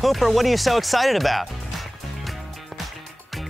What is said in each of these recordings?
Hooper, what are you so excited about?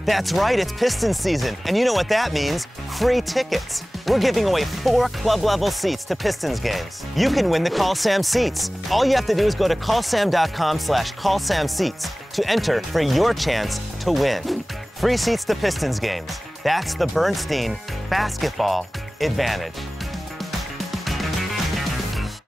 That's right, it's Pistons season, and you know what that means free tickets. We're giving away four club level seats to Pistons games. You can win the Call Sam seats. All you have to do is go to callsam.com slash callsamseats to enter for your chance to win. Free seats to Pistons games. That's the Bernstein basketball advantage.